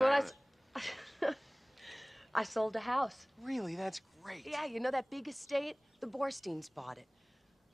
Well, I, s- I sold a house. Really, that's great. Yeah, you know that big estate? The Borsteins bought it.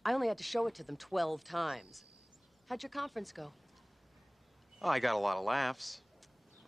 I only had to show it to them 12 times. How'd your conference go? Oh, I got a lot of laughs.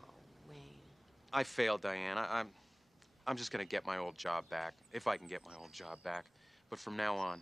Oh, Wayne. I failed, Diane. I, I'm, I'm just gonna get my old job back, if I can get my old job back. But from now on,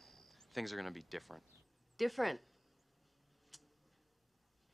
things are gonna be different. Different.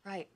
Right.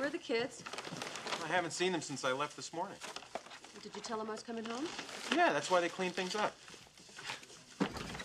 Where are the kids? I haven't seen them since I left this morning. Did you tell them I was coming home? Yeah, that's why they clean things up.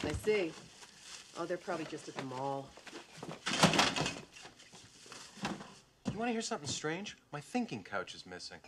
I see. Oh, they're probably just at the mall. You want to hear something strange? My thinking couch is missing.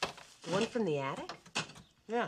The one from the attic? Yeah,